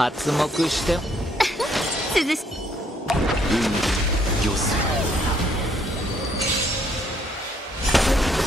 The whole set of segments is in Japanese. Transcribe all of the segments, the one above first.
発目して。涼し海よせ。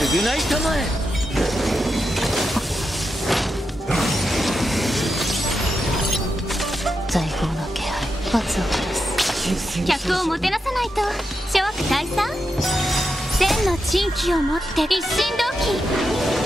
償いたまえ。財宝の気配罰を下す。客をもてなさないと諸悪退散。千の珍奇をもって一心同期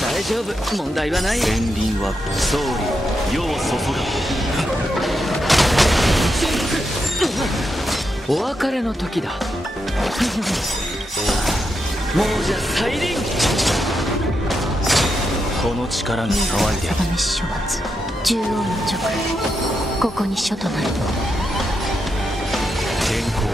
大丈夫。問題はない。千輪は総理。世を注お別れの時だ。亡者再臨。がこの力が騒いで。いる定めし処罰獣王の直。ここに書となる。天候の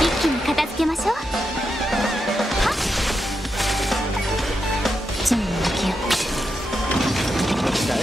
一気に片付けましょう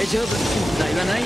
大丈夫。問題はない。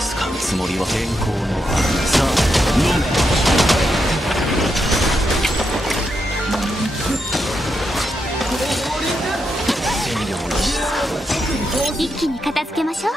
使う。つもりは天候のさあ飲め一気に片付けましょう。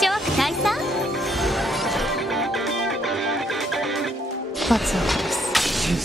諸悪退散罰を下す天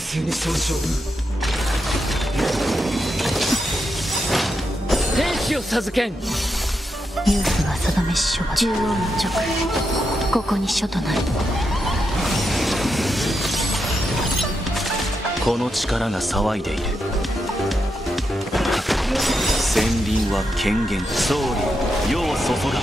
使を授けん。冥府は定めし処罰獣王の直ここに書となる。この力が騒いでいる。千輪は権限総理世を注が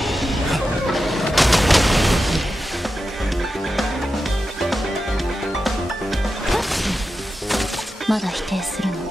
まだ否定するの？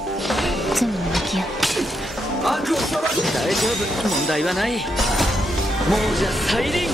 丈夫。問題はない。亡者再臨。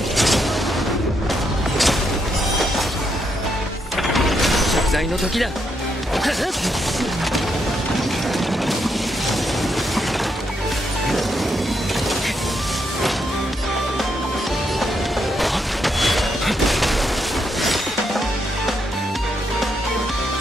贖罪の時だ。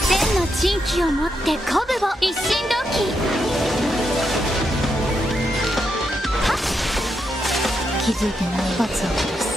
千の珍奇をもって鼓舞を一心同期。気づいてない罰を下す。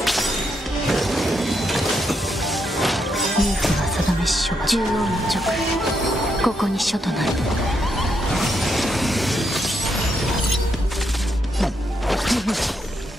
冥府は定めし処罰。獣王の直ここに書となる。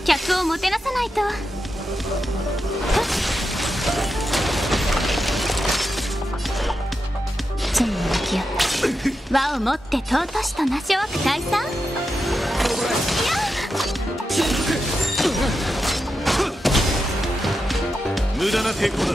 客をもてなさないと。罪に向き合って和をもって尊しとな諸悪退散。無駄な抵抗だ。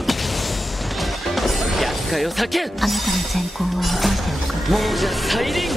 厄介を避けんあなたの善行を覚えておく。亡者再臨。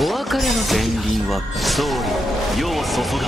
お別れの千輪は総理世を注が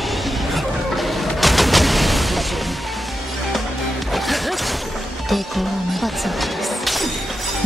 抵抗は無罰を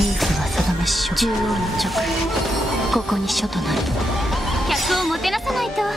下す冥府は定めし中央の直ここに書となる。客をもてなさないと。はっ。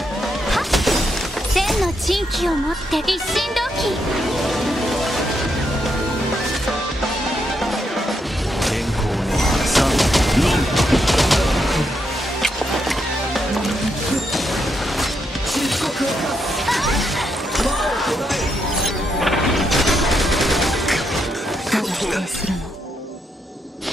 千の珍奇を持って。一心同期。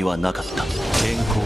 りはなかった。天候の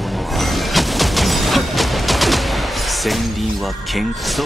千輪は剣総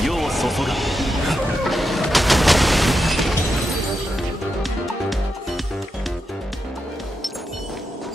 理世を注が。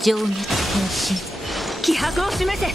上月変身気迫を示せ。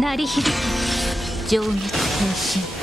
鳴り響け。上月変身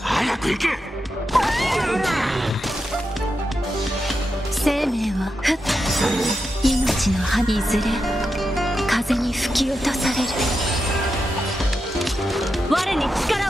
早く行け。生命はふっ。命の歯にずれ風に吹き落とされる。我に力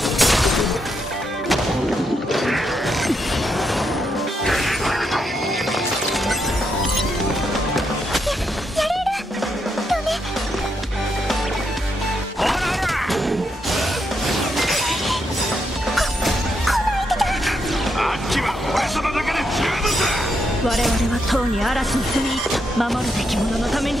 とうに嵐に踏み入った守るべき者のために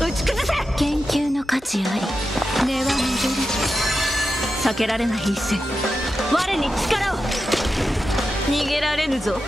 打ち崩せ研究の価値あり根は巡る避けられない一戦我に力を逃げられぬぞ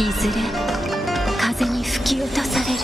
いずれ風に吹き落とされる。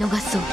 逃そう。こ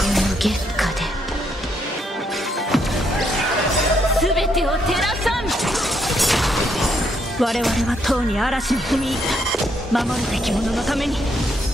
の月下で。全てを照らさん。我々はとうに嵐に踏み入った。守るべき者のために。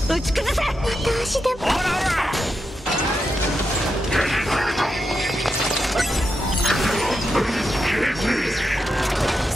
打ち崩せ。私でも。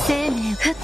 生命ふっ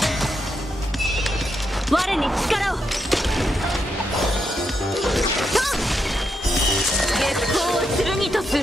我に力を。月光を剣とす。い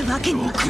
うわけにいく。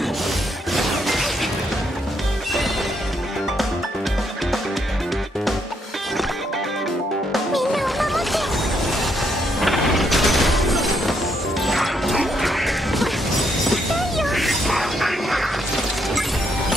みんなを守って。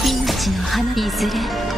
命の花。いずれ。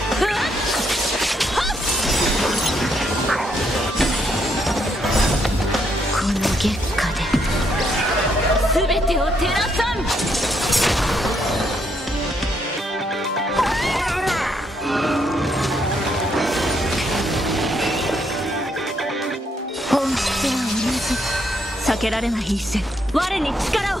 けられない一戦。我に力を。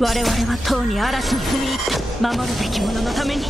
我々はとうに嵐に踏み入った。守るべき者のために。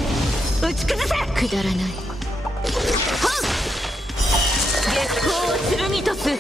打ち崩せ。くだらない。月光を剣とす。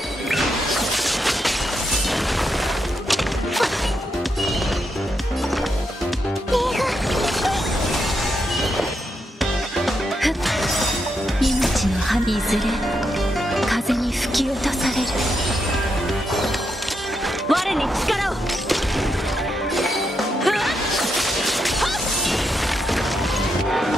命の花いずれ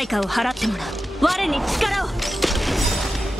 代価を払ってもらう。我に力を。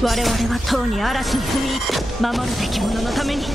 我々はとうに嵐に踏み入った。守るべき者のために。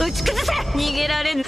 打ち崩せ。逃げられぬ。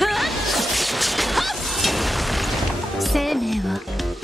生命は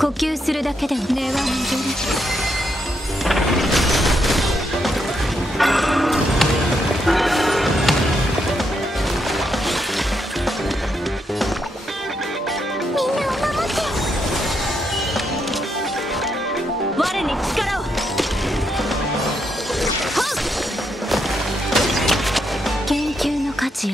呼吸するだけでは根は巡る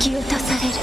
き落とされる。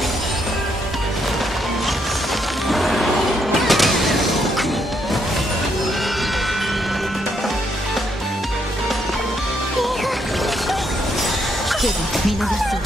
聞けば見逃そう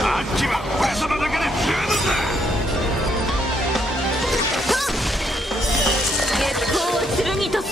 あっちは俺様だけで十分だ月光を剣とす。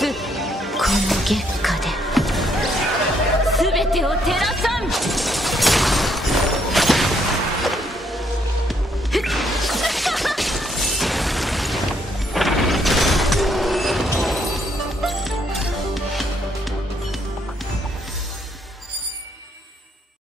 この月下で。全てを照らさん